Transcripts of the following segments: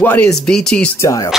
What is BT style?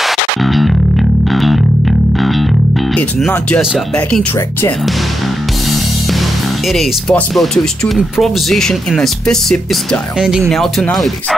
It's not just a backing track channel. It is possible to study improvisation in a specific style and in now tonalities.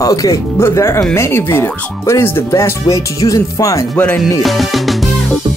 Okay, but there are many videos. What is the best way to use and find what I need?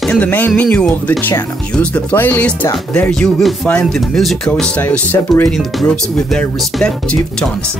In the main menu of the channel, use the playlist tab. There you will find the musical styles separating the groups with their respective tones.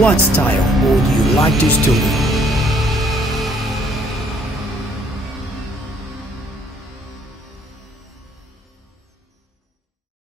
What style would you like to study?